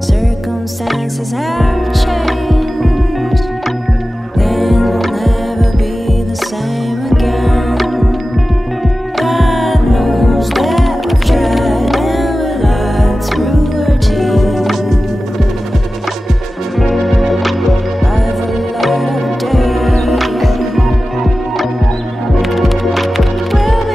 Circumstances have changed.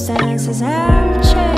Circumstances have changed.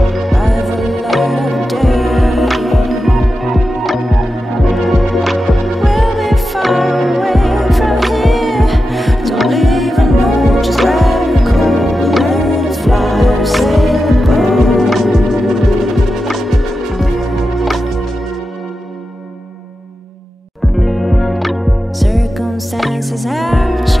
Circumstances have